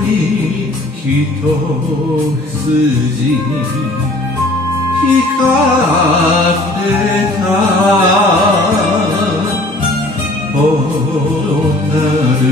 に一筋。光ってた。ほなる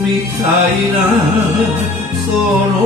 みたいなその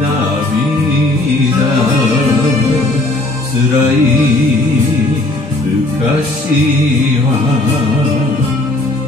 涙。辛い昔は。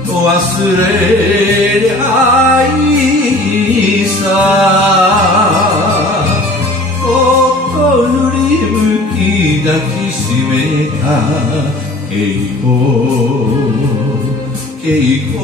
忘れりゃいいさそっと振り向き抱きしめた稽古稽古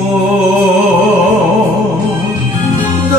ど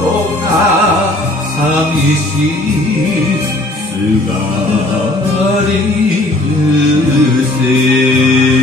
こか寂しいすがり癖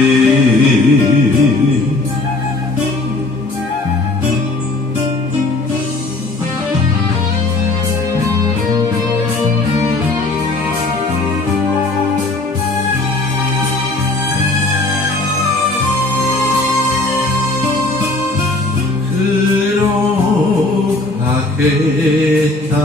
けた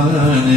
ね。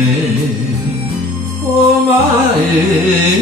お前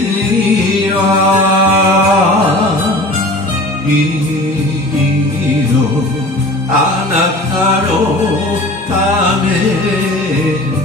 には君のあなたのため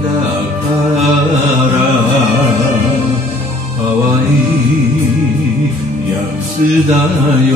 だから可愛いいやつだよ。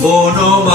このま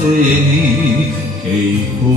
幸せに稽古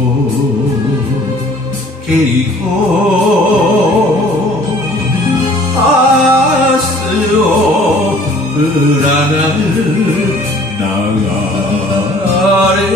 稽古明日を占う流れ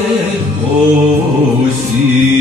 星。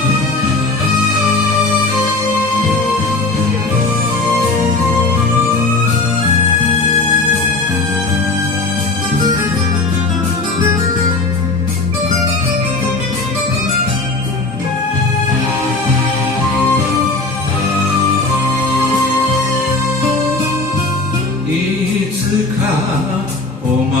お前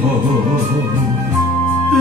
と二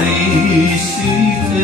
人して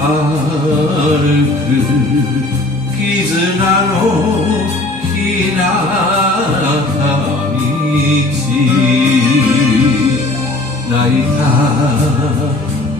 歩く絆のひなた道泣いた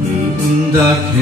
分だけ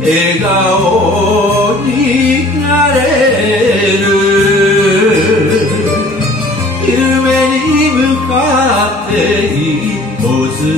笑顔になれ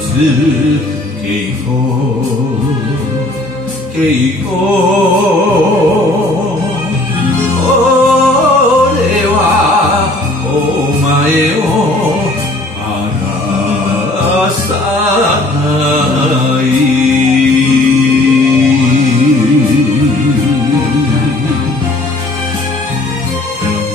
つ稽古稽古